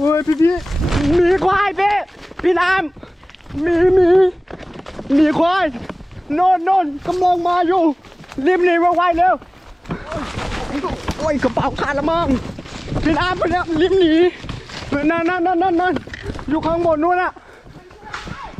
โอ้ยพี่พี่หมีควายพี่พี่น้ำหมีหมีหมีควายโน่นโน่นกำลังมาอยู่รีบหนีไวๆเร็วโอ้ยกระเป๋าขาดละมั้งพี่น้ำไปแล้วรีบหนีนั่นนั่นนั่นนั่นนั่นอยู่ข้างบนนู้นอะ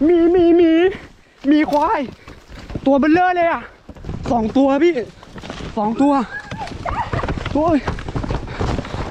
มีมีมีมีควาย ตัวเบลเลอร์เลยอะสองตัวพี่สองตัวโอ้ย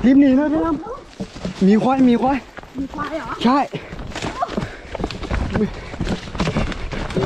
รีบหนีเลยพี่น้ำ มีควายมีควายมีควายเหรอ ใช่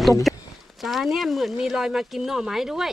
ตกใจตาเนี่ยเหมือนมีรอยมากินหน่อไม้ด้วย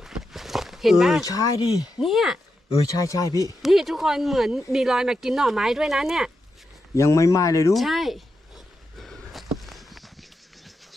เห็นเอปะอใช่ดิเนี่ยเออใช่ใช่พี่ นี่ทุกคนเหมือนมีรอยมากินหน่อไม้ด้วยนะเนี่ย ยังไม่ไหม้เลยดู ใช่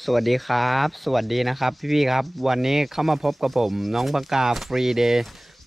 สวัสดีครับ สวัสดีนะครับพี่ๆครับ วันนี้เข้ามาพบกับผม น้องบังกาฟรีเดย์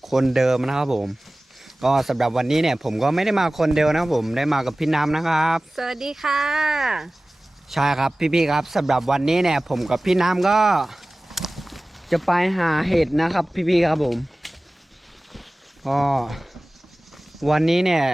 คนเดิมนะครับผม ก็สำหรับวันนี้เนี่ยผมก็ไม่ได้มาคนเดียวนะครับผมได้มากับพี่น้ำนะครับ สวัสดีค่ะ ใช่ครับพี่ๆครับสำหรับวันนี้เนี่ย ผมกับพี่น้ำก็ จะไปหาเห็ดนะครับ พี่ๆครับผมก็วันนี้เนี่ย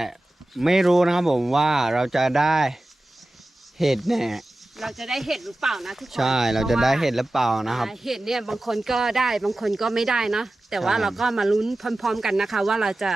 ไม่รู้นะครับผมว่าเราจะได้เห็ดเนี่ยเราจะได้เห็ดหรือเปล่านะทุกคนใช่เราจะได้เห็ดพหรือเปล่าราะว่านะครับอ่าเห็ดเนี่ยบางคนก็ได้บางคนก็ไม่ได้เนอะแต่ว่าใช่เราก็มาลุ้นพร้อม ๆ กันนะคะ ว่าเราจะ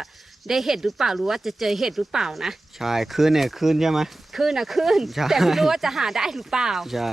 ได้เห็ดหรือเปล่าหรือว่าจะเจอเห็ดหรือเปล่านะใช่ขึ้นเนี่ยขึ้นใช่ไหม ขึ้นนะขึ้น ใช่ แต่ไม่รู้ว่าจะหาได้หรือเปล่า ใช่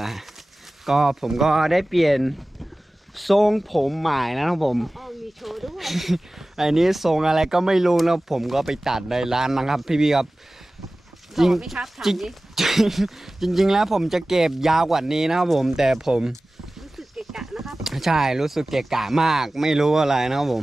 ก็ผมก็ได้เปลี่ยนทรงผมใหม่นะครับผม อ๋อมีโชว์ด้วยอันนี้ทรงอะไรก็ไม่รู้นะผมก็ไปตัดในร้านนะครับ พี่ๆครับหจริล่องไหมครับถามจริงดิจริง จริง ๆ แล้วผมจะเก็บยาวกว่านี้นะครับผม แต่ผมรู้สึกเกะกะนะครับใช่รู้สึกเกะกะมาก ไม่รู้อะไรนะครับผม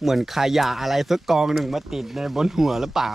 เหมือนขยะอะไรสักกองหนึ่งมาติดในบนหัวหรือเปล่า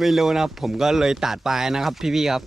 ไม่รู้นะครับ ผมก็เลยตัดไปนะครับ พี่ๆครับ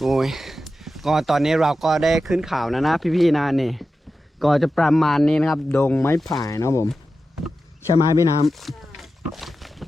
โอ้ยก็ตอนนี้เราก็ได้ขึ้นข่าวนะนะ พี่ๆนะนี่ ก็จะประมาณนี้นะครับ ดงไม้ไผ่นะครับผม ใช่ไหมพี่น้ำ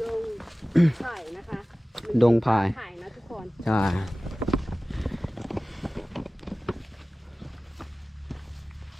ดงไผ่นะคะดงไผ่ไผ่นะทุกคนใช่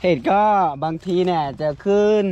เห็ดก็บางทีเนี่ยจะขึ้น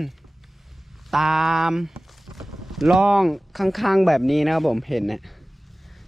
ตามร่องข้างๆแบบนี้นะครับผมเห็นเนี่ย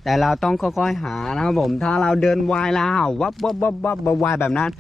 แต่เราต้องค่อยๆหานะครับผม ถ้าเราเดินวายแล้ววับวับวับวับวายแบบนั้น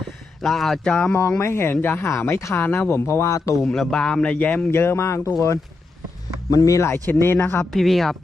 เราอาจจะมองไม่เห็นจะหาไม่ทันนะครับผมเพราะว่าตูมระบามระแย้มเยอะมากทุกคน มันมีหลายชนิดนะครับ พี่ๆครับ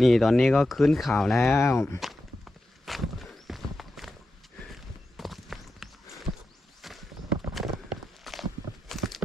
นี่ตอนนี้ก็ขึ้นข่าวแล้ว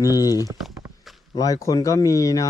นี่รอยคนก็มีนะ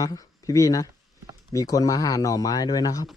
พี่ๆนะ มีคนมาหาหน่อไม้ด้วยนะครับ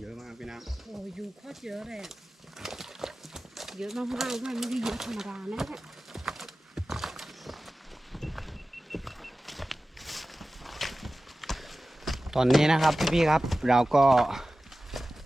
เยอะมากพี่นะโอ้ยุงโคตรเยอะเลยอะ เยอะมากๆด้วยไม่ได้เยอะธรรมดานะเนี่ยตอนนี้นะครับพี่ๆครับ เราก็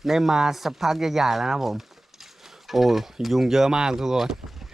ได้มาสักพักใหญ่ๆแล้วนะครับผม โอ้ยุงเยอะมากทุกคน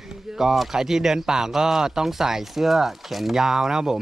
ยุงเยอะก็ใครที่เดินป่าก็ต้องใส่เสื้อแขนยาวนะครับผม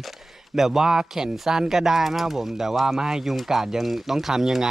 แบบว่าแขนสั้นก็ได้นะครับผม แต่ว่าไม่ให้ยุงกัดยังต้องทำยังไง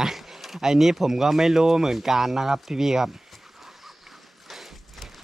ไอ้นี้ผมก็ไม่รู้เหมือนกันนะครับพี่ๆครับ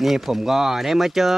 นี่ผมก็ได้มาเจอ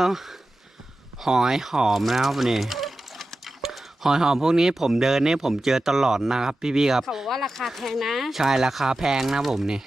หอยหอมนะครับนี่หอยหอมพวกนี้ผมเดินนี่ผมเจอตลอดนะครับ พี่ๆครับเขาบอกว่าราคาแพงนะ ใช่ราคาแพงนะครับผมนี่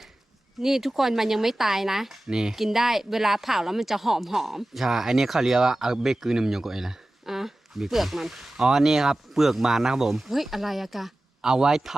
นี่ทุกคนมันยังไม่ตายนะนี่ กินได้เวลาเผาแล้วมันจะหอมหอมใช่อันนี้เขาเรียกว่าเอาเบกคือน้ำยงกุยนะๆอะเบเปลือกมันอ๋อนี่ครับเปลือกมันนะครับผมเฮ้ยอะไรอะกะเอาไว้ท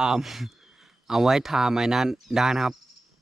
ำเอาไว้ทำไอ้นั้นได้นะครับ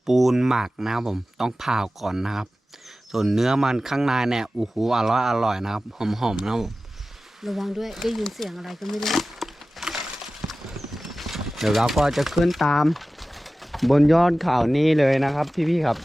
ปูนหมักนะครับผม ต้องเผาก่อนนะครับ ส่วนเนื้อมันข้างในเนี่ยโอ้โหอร่อยอร่อยนะครับ หอมๆนะครับผมระวังด้วยได้ยินเสียงอะไรก็ไม่รู้เดี๋ยวเราก็จะขึ้นตาม บนยอดเขานี้เลยนะครับ พี่ๆครับ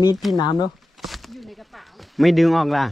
มีดพี่น้ำด้วยอยู่ในกระเป๋าไม่ดึงออกล่ะ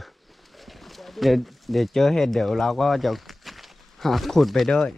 เดี๋ยวเดี๋ยวเจอเห็ดเดี๋ยวเราก็จะหาขุดไปด้วย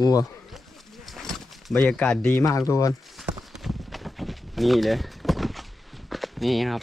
วัวบรรยากาศดีมากทุกคน นี่เลย นี่ครับ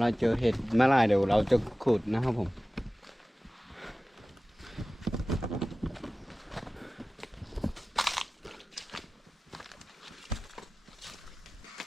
เราเจอเห็ดเมื่อไรเดี๋ยวเราจะขุดนะครับผม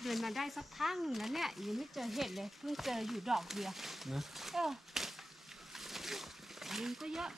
เดินมาได้สักพักหนึ่งแล้วเนี่ยยังไม่เจอเห็ดเลยเพิ่งเจออยู่ดอกเดียว นะ เออลิงก็เยอะ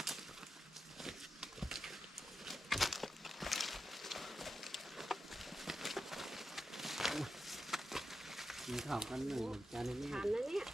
กินข้าวกันหนึ่งจานนี้ทานแล้วเนี่ย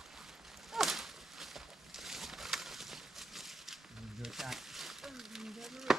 เยอะจัดเออลิงเยอะมาก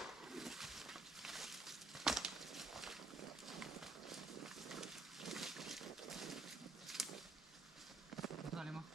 อะไรมั้ง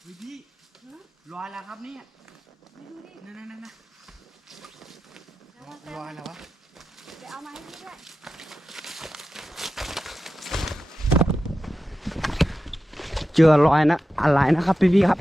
เฮ้ยพี่ฮะลอยแล้วครับเนี่ย ไปดูดิ นั่นนั่นนั่น แล้วว่าแซ ลอย ม แล้ววะ เดี๋ยวเอามาให้พี่ด้วย เจอรอยนะอะไรนะครับพี่พี่ๆครับ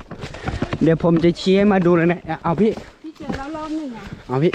เดี๋ยวผมจะชี้ให้มาดูเลยนะเอาพี่พี่เจอแล้วรอบหนึ่งอะเอาพี่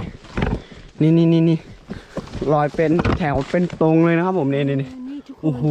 นี่นี่นี่นี่รอยเป็นแถวเป็นตรงเลยนะครับ ผมนี่นี่นี่นี่ทุกคโอ้นโห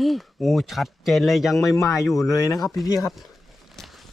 นี่โอ้ชัดเจนเลยยังไม่มาอยู่เลยนะครับ พี่พี่ๆครับ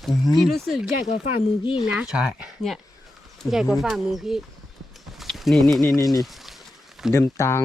อื้อหือพี่รู้สึกใหญ่กว่าฝ่ามือพี่อีกนะ ใช่ เนี่ยใหญ่กว่าฝ่ามือพี่ นี่นี่นี่นี่นี่เดิมตาง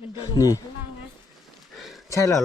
มันเดินนี่ลงมาข้างล่างนะใช่เหรอ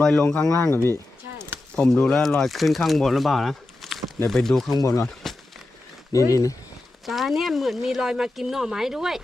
รอยลงข้างล่างเหรอพี่ ใช่ ผมดูแล้วรอยขึ้นข้างบนหรือเปล่านะ เดี๋ยวไปดูข้างบนก่อน นี่นี่นี่ตาเนี่ยเหมือนมีรอยมากินหน่อไม้ด้วย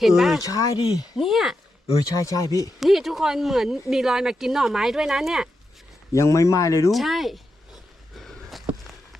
เห็นเอปะอใช่ดิ เนี่ย เออใช่ใช่พี่ นี่ทุกคนเหมือนมีรอยมากินหน่อไม้ด้วยนะเนี่ย ยังไม่ไหม้เลยดู ใช่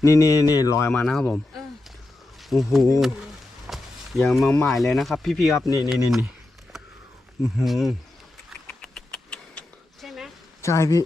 นี่นี่นี่ลอยมานะครับผม เออ โอ้โห ยังมาใหม่เลยนะครับ พี่พี่ๆครับ นี่นี่นี่นี่อื้อหือใช่ไหม ใช่พี่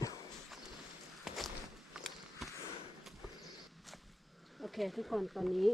โอเค ทุกคนตอนนี้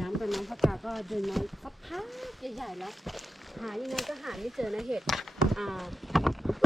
น้ำกับน้องพระกาก็เดินมาสักพักใหญ่ๆแล้ว หายังไงก็หาไม่เจอนะเห็ดอ่า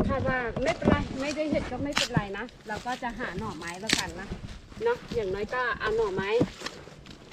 คาดว่าไม่เป็นไรไม่ได้เห็ดก็ไม่เป็นไรนะ เราก็จะหาหน่อไม้แล้วกันนะเนาะอย่างน้อยก็เอาหน่อไม้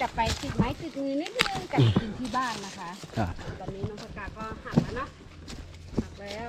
กลับไปติดไม้ติดมือนิดนึงกลับไปกินที่บ้านนะคะครับตอนนี้น้องพกาก็หักแล้วเนาะหักแล้ว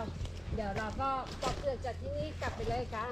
เดี๋ยวเราก็ปอกเปลือกจากที่นี่กลับไปเลยค่ะ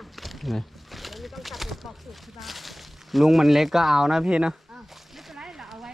เราไม่ต้องกลับไปปอกเปลือกที่บ้านลุงมันเล็กก็เอานะพี่นะ อ้าวไม่เป็นไรเราเอาไว้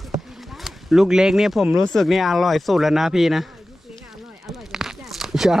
ขุดกินได้ลูกเล็กเนี่ยผมรู้สึกนี่อร่อยสุดแล้วนะพี่นะอร่อยลูกเล็กอะอร่อยอร่อยกว่าลูกใหญ่นะใช่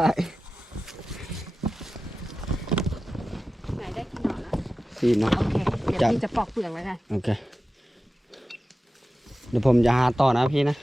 ไหนได้กี่หน่อแล้วสี่เนาะ โอเคเดี๋ยวจับพี่จะปอกเปลือกแล้วกันโอเค เดี๋ยวผมจะหาต่อนะพี่นะ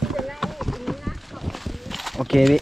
พี่จะไล่ตรงนี้นะปอกแบบนี้นะโอเคพี่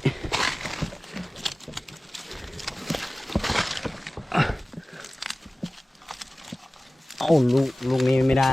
อ้ลูกลูกนี้ไม่ได้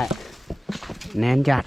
แน่นจัด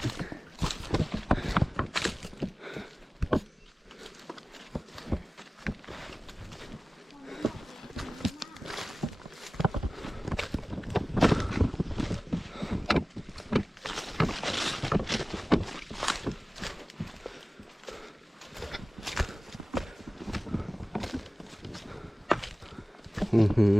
อือหือ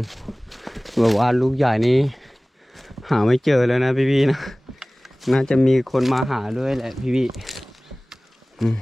แบบว่าลูกใหญ่นี้าไม่เจอแล้วนะพี่ๆนะ น่าจะมีคนมาหาด้วยแหละพี่ๆอืม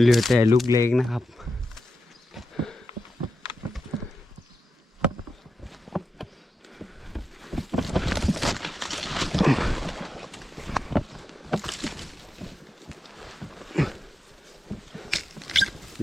เหลือแต่ลูกเล็กนะครับ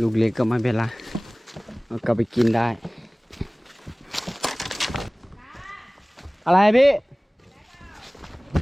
ลูกเล็กก็ไม่เป็นไร เอากลับไปกินได้ อะไรพี่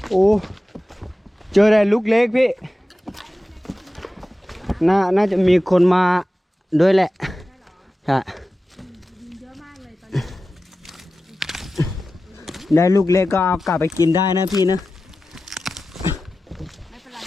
โอ้เจอแต่ลูกเล็กพี่ น่า น่าจะมีคนมาด้วยแหละใช่เยอะมากเลยตอนนี้ได้ลูกเล็กก็เอากลับไปกินได้นะพี่นะไม่เป็นไร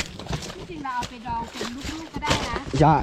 ที่จริงเราเอาไปดองเป็นลูกๆก็ได้นะใช่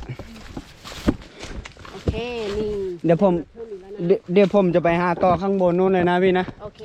โอเคนี่เดี๋ยวผมเพิ่มอีกแล้วนะเดี๋ยวเดี๋ยวผมจะไปหาต่อข้างบนนู่นเลยนะพี่นะ โอเค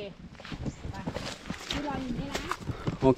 ไปพี่รออยู่นี่นะ โอ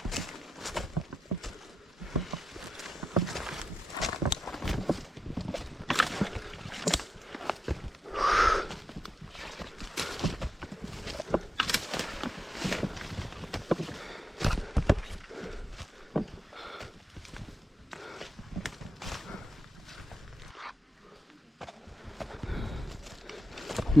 น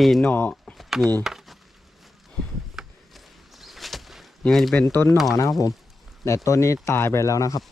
ี่หน่อนี่ยังไงจะเป็นต้นหน่อนะครับผม แต่ต้นนี้ตายไปแล้วนะครับ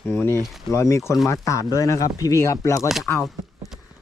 โอ้นี่รอยมีคนมาตัดด้วยนะครับ พี่ๆครับ เราก็จะเอา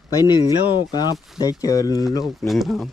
ไปหนึ่งลูกนะครับ ได้เจอลูกหนึ่งครับ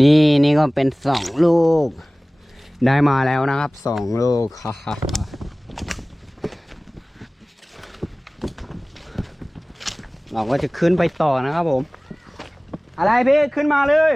นี่นี่ก็เป็นสองลูก ได้มาแล้วนะครับสองลูกฮ่าฮ่าฮ่าเราก็จะขึ้นไปต่อนะครับผม อะไรพี่ ขึ้นมาเลย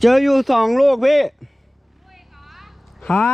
เจออยู่สองลูกพี่ฮะ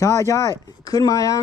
ใช่ใช่ขึ้นมายัง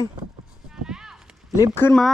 รีบขึ้นมา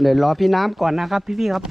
เดี๋ยวรอพี่น้ำก่อนนะครับ พี่ๆครับ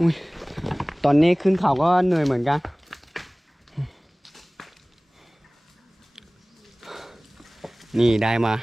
อุ้ยตอนนี้ขึ้นเขาก็เหนื่อยเหมือนกัน นี่ได้มา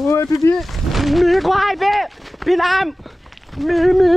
อ้ยพี่พี่หมีควายพี่พี่น้ำหมีหมี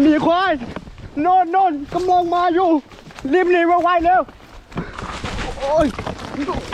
หมีควายโน่นโน่นกำลังมาอยู่รีบหนีไวๆเร็วโอ้ย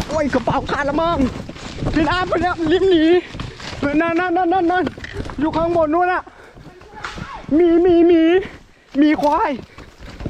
โอ้ยกระเป๋าขาดละมั้งพี่น้ำพี่น้ำรีบหนีนั่นนั่นนั่นนั่นนั่นอยู่ข้างบนนู้นอะมีมีมีมีควาย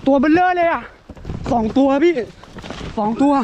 ตัวเบลเลอร์เลยอะสองตัวพี่สองตัว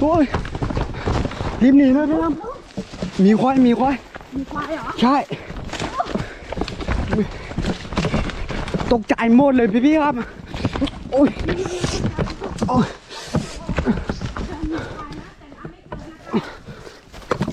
โอ้ยรีบหนีเลยพี่น้ำ มีควายมีควาย มีควายเหรอ ใช่ ตกใจหมดเลยพี่พี่ๆครับโอ้ยโอ้ย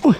โอ้ย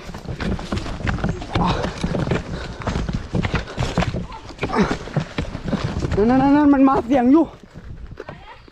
นั่นนั่นนั่นมันมาเสียงอยู่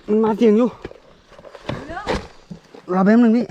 มันมาเสียงอยู่รอแป๊บนึงพี่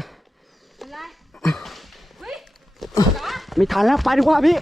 อะไรเฮ้ย ไม่ทันแล้ว ไปดีกว่าพี่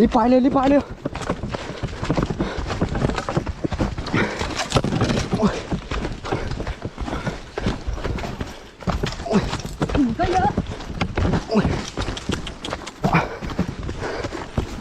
รีบไปเลยรีบไปเลยก็เยอะ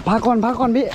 พักก่อนพักก่อนพี่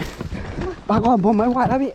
พักก่อนผมไม่ไหวแล้วพี่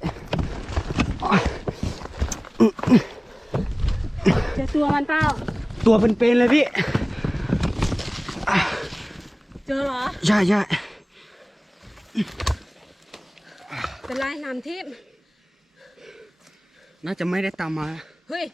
เจอตัวมันเปล่าตัวเป็นๆเลยพี่ เจอเหรอ ใช่ใช่เป็นไรน้ำทิพย์น่าจะไม่ได้ตามมา เฮ้ย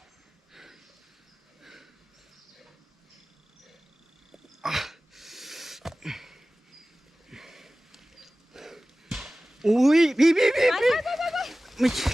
อุ้ยพี่พี่พี่ไปพี่ไปไปไปไม่ใช่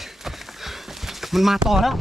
มันมาต่อแล้ว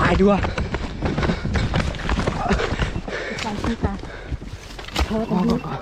ตายดีกว่า ไปที่ตา เธอก่อนก่อนก่อน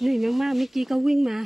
เหนื่อยมากๆเมื่อกี้ก็วิ่งมา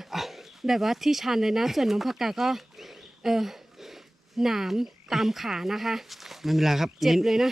แบบว่าที่ชันเลยนะ ส่วนน้องผักกาก็ เออหนามตามขานะคะ ไม่เป็นไรครับเจ็บนิดเลยนะ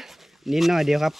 นิดหน่อยเดียวครับ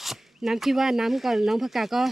น้ำคิดว่าน้ำกับน้องผักกาก็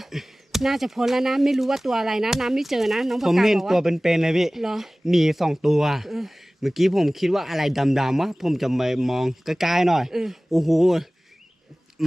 น่าจะพ้นแล้วนะ ไม่รู้ว่าตัวอะไรนะ น้ำไม่เจอนะ น้องผัผกมกาเห็นบอกตัวว่าเป็นๆเลยพี่เหรอ มีสองตัว เออ เมื่อกี้ผมคิดว่าอะไรดำๆวะผมจะไปมองใกล้ๆหน่อยเออโอ้โห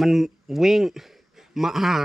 มันวิ่งมาหา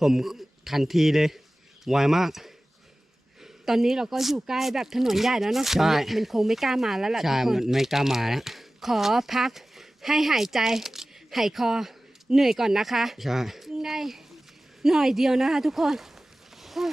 ผมทันทีเลย ไวมาก ตอนนี้เราก็อยู่ใกล้แบบถนนใหญ่แล้วเนาะใช่ มันคงไม่กล้ามาแล้วล่ะทุใช่ กคมันนไม่กล้ามาแล้วขอพักให้หายใจหายคอเหนื่อยก่อนนะคะ ใช่ วิ่งได้หน่อยเดียวนะคะทุกคนโอ้ย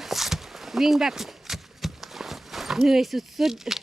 วิ่งแบบ เหนื่อยสุด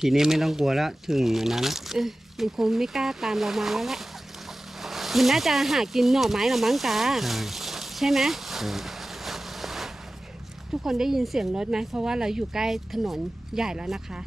ทีนี้ไม่ต้องกลัวแล้วถึงอันนั้นแล้วๆเออมันคงไม่กล้าตามเรามาแล้วแหละ มันน่าจะหากินหน่อไม้ละมั้งตาใช่ใช่ไหม ใช่ทุกคนได้ยินเสียงรถไหม เพราะว่าเราอยู่ใกล้ถนนใหญ่แล้วนะคะ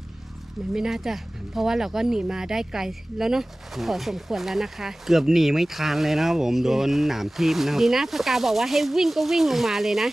มันไม่น่าจะ เพราะว่าเราก็หนีมาได้ไกลแล้วเนาะ พอสมควรแล้วนะคะ เกือบหนีไม่ทันเลยนะครับผมโดนหนามทิ่มนะครับ ดีนะพกาบอกว่าให้วิ่งก็วิ่งลงมาเลยนะ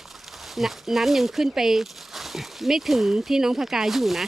นน้ำยังขึ้นไป ไม่ถึงที่น้องพกาอยู่นะ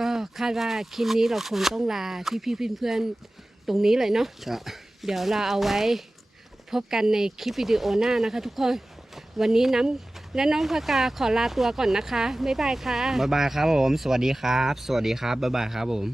ก็คาดว่าคลิปนี้เราคงต้องลาพี่ๆเพื่อนๆตรงนี้เลยเนาะใช่เดี๋ยวเราเอาไว้พบกันในคลิปวิดีโอหน้านะคะ ทุกคน วันนี้น้ำและน้องพกาขอลาตัวก่อนนะคะ บ๊ายบายค่ะ บ๊ายบายครับผม สวัสดีครับ สวัสดีครับ บ๊ายบายครับผม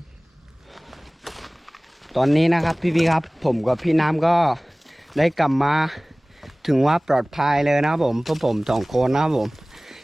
ตอนนี้นะครับพี่ๆครับ ผมกับพี่น้ำก็ได้กลับมา ถึงว่าปลอดภัยเลยนะครับผมพวกผมสองคนนะครับผม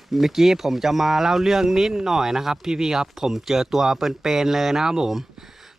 เมื่อกี้ผมจะมาเล่าเรื่องนิดหน่อยนะครับ พี่ๆครับ ผมเจอตัวเป็นๆเลยนะครับผม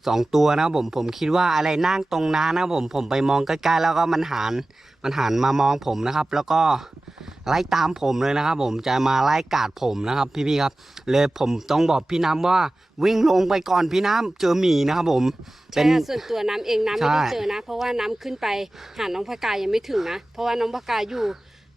สองตัวนะครับผมผมคิดว่าอะไรนั่งตรงนั้นนะครับผมผมไปมองใกล้ๆแล้วก็มันหันมันหันมามองผมนะครับ แล้วก็ไล่ตามผมเลยนะครับ ผมจะมาไล่กัดผมนะครับ พี่ๆครับ เลยผมต้องบอกพี่น้ำว่าวิ่งลงไปก่อนพี่น้ำเจอหมีนะครับผมใช่ค่ะส่วนตัวน้ำเองน้ำไม่ได้ใช่ เจอนะ เพราะว่าน้ำขึ้นไปหาน้องพกายังไม่ถึงนะ เพราะว่าน้องพกาอยู่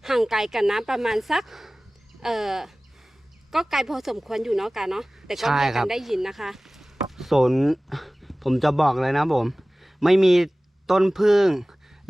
ห่างไกลกันน้ำประมาณสัก เอ่อก็ไกลพอสมควรอยู่เนาะกันเนาะแต่ก็ใช่เรียกครักับ นได้ยินนะคะ สนผมจะบอกเลยนะผม ไม่มีต้นพึ่ง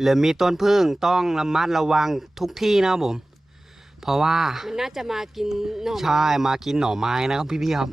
หรือมีต้นพึ่งต้องระมัดระวังทุกที่นะครับผม เพราะว่ามันน่าจะมากินหน่อไม้ใช่มากินหน่อไม้นะครับพี่ๆครับ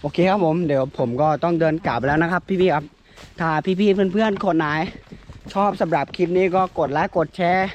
โอเคครับผมเดี๋ยวผมก็ต้องเดินกลับแล้วนะครับ พี่ๆครับถ้าพี่ๆเพื่อนๆคนไหนชอบสำหรับคลิปนี้ก็กดไลค์กดแชร์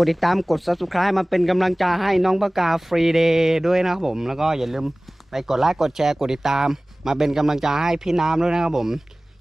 กดติดตามกด subscribe มาเป็นกำลังใจให้น้องปากกาฟรีเดย์ด้วยนะครับผม แล้วก็อย่าลืมไปกดไลค์กดแชร์กดติดตาม มาเป็นกำลังใจให้พี่น้ำด้วยนะครับผม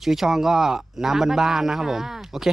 ชื่อช่องก็น้ำบ้านๆนะครับผม โอเค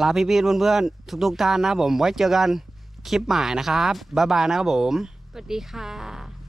ลาพี่ๆเพื่อนๆทุกๆท่านนะครับผม ไว้เจอกันคลิปใหม่นะครับบ๊ายบายนะครับผม สวัสดีค่ะ